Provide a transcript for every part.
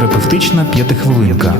Психотерапевтична п'ятихвилинка.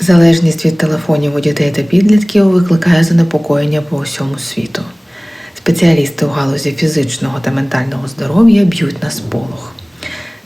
Залежність від телефонів у дітей та підлітків викликає занепокоєння по усьому світу. Спеціалісти у галузі фізичного та ментального здоров'я б'ють на сполох.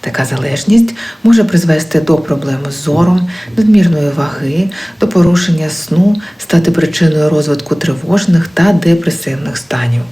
Така залежність може призвести до проблем з зором, надмірної ваги, до порушення сну, стати причиною розвитку тривожних та депресивних станів.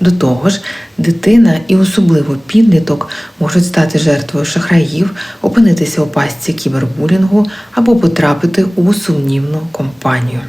До того ж, дитина і особливо підліток можуть стати жертвою шахраїв, опинитися у пастці кібербулінгу або потрапити у сумнівну компанію.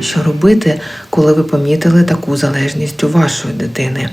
Що робити, коли ви помітили таку залежність у вашої дитини?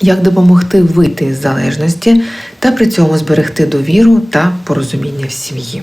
Як допомогти вийти з залежності та при цьому зберегти довіру та порозуміння в сім'ї?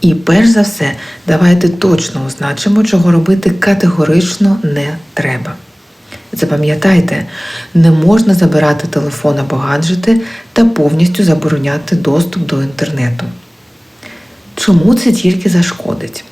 І перш за все, давайте точно означимо, чого робити категорично не треба. Запам'ятайте, не можна забирати телефон або гаджети та повністю забороняти доступ до інтернету. Чому це тільки зашкодить?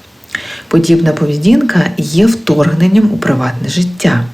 Подібна поведінка є вторгненням у приватне життя.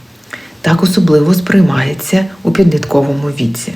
Так особливо сприймається у підлітковому віці.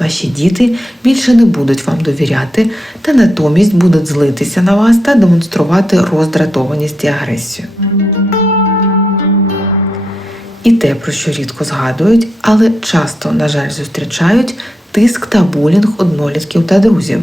Ваші діти більше не будуть вам довіряти та натомість будуть злитися на вас та демонструвати роздратованість і агресію. І те, про що рідко згадують, але часто, на жаль, зустрічають тиск та булінг однолітків та друзів,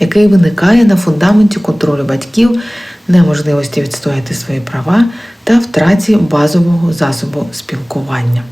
який виникає на фундаменті контролю батьків, неможливості відстояти свої права та втраті базового засобу спілкування.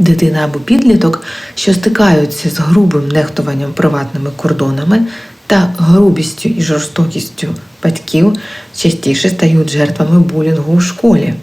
Дитина або підліток, що стикаються з грубим нехтуванням приватними кордонами та грубістю і жорстокістю батьків, частіше стають жертвами булінгу у школі.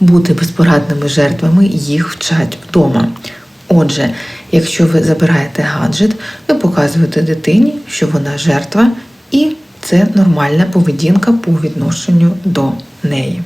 Бути безпорадними жертвами їх вчать вдома. Отже, якщо ви забираєте гаджет, ви показуєте дитині, що вона жертва, і це нормальна поведінка по відношенню до неї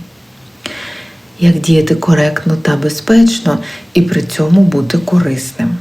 як діяти коректно та безпечно і при цьому бути корисним.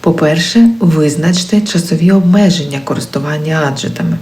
По-перше, визначте часові обмеження користування гаджетами.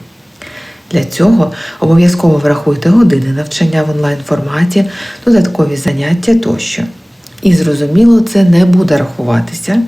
Для цього обов'язково врахуйте години навчання в онлайн форматі, додаткові заняття тощо. І зрозуміло, це не буде рахуватися.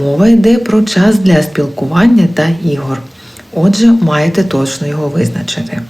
Мова йде про час для спілкування та ігор. Отже, маєте точно його визначити.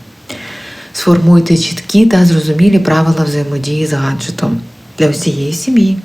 Сформуйте чіткі та зрозумілі правила взаємодії з гаджетом для усієї сім'ї.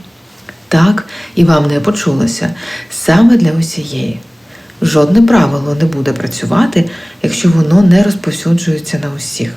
Так, і вам не почулося саме для усієї. Жодне правило не буде працювати, якщо воно не розповсюджується на усіх.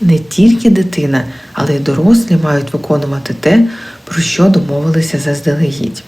Не тільки дитина, але й дорослі мають виконувати те, про що домовилися заздалегідь.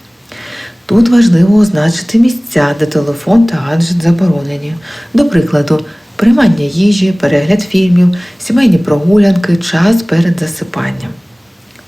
Тут важливо означити місця, де телефон та гаджет заборонені. До прикладу, приймання їжі, перегляд фільмів, сімейні прогулянки, час перед засипанням.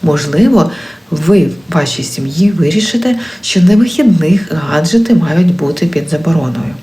Можливо, ви в вашій сім'ї вирішите, що на вихідних гаджети мають бути під забороною.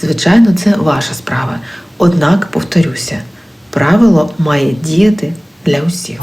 Звичайно, це ваша справа. Однак, повторюся, правило має діяти для усіх.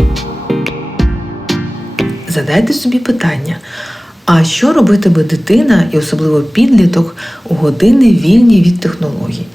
Задайте собі питання, а що робитиме дитина і особливо підліток у години вільні від технологій?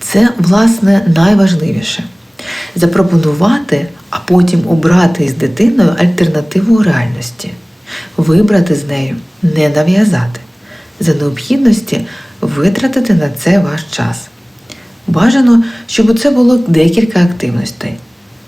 Це, власне, найважливіше запропонувати, а потім обрати із дитиною альтернативу реальності, вибрати з нею, не нав'язати, за необхідності витратити на це ваш час. Бажано, щоб у це було декілька активностей.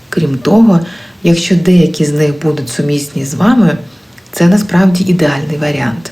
Крім того, якщо деякі з них будуть сумісні з вами, це насправді ідеальний варіант.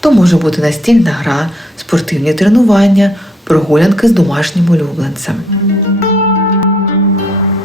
То може бути настільна гра, спортивні тренування, прогулянки з домашнім улюбленцем.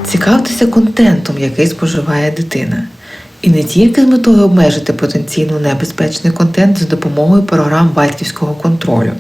Цікавтеся контентом, який споживає дитина. І не тільки з метою обмежити потенційно небезпечний контент за допомогою програм батьківського контролю,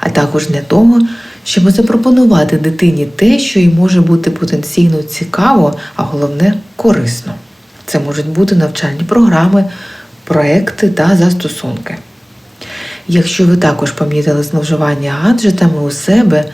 а також для того, щоб запропонувати дитині те, що їй може бути потенційно цікаво, а головне корисно. Це можуть бути навчальні програми, проекти та застосунки. Якщо ви також помітили зловживання гаджетами у себе,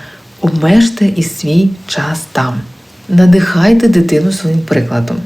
обмежте і свій час там. Надихайте дитину своїм прикладом.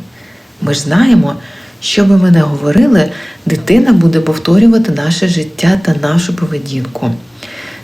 Ми ж знаємо, що би ми не говорили, дитина буде повторювати наше життя та нашу поведінку.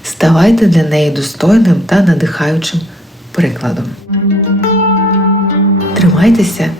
Ставайте для неї достойним та надихаючим прикладом. Тримайтеся,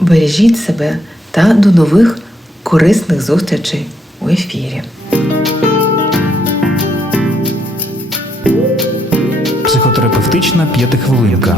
бережіть себе та до нових корисних зустрічей у ефірі. Психотерапевтична п'ятихвилинка.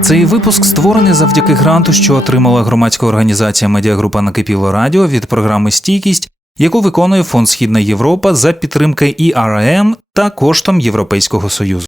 Цей випуск створений завдяки гранту, що отримала громадська організація Медіагрупа Накипіло Радіо від програми Стійкість, яку виконує Фонд Східна Європа за підтримки ІРМ та коштом Європейського Союзу.